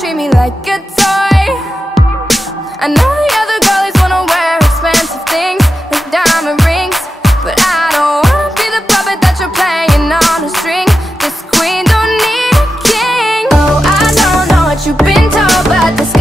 treat me like a toy. I know the other girlies wanna wear expensive things Like diamond rings But I don't wanna be the puppet that you're playing on a string. This queen don't need a king. Oh, I don't know what you've been told But this